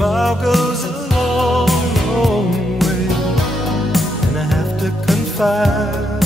smile goes a long, long way, and I have to confide.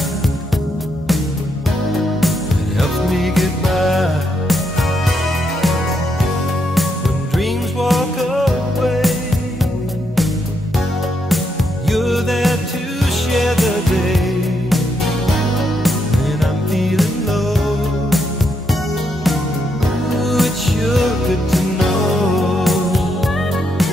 It helps me get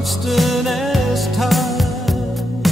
constant as time,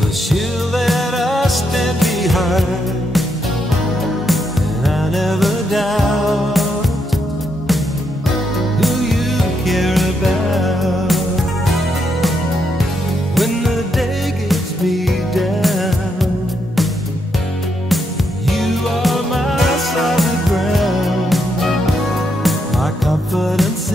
the shield that I stand behind, and I never doubt who you care about.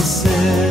Promises.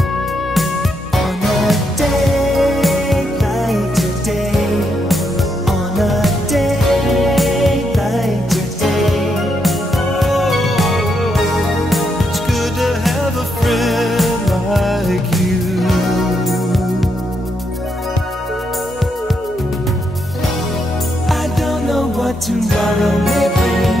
what tomorrow may bring.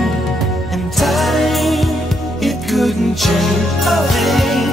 And time, it couldn't change a thing.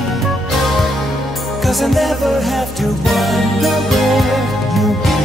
Cause I never have to wonder where you'll be.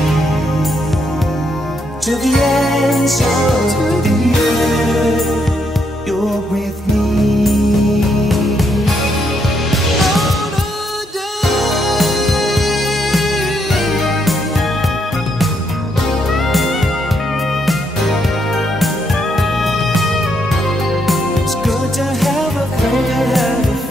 Till the end.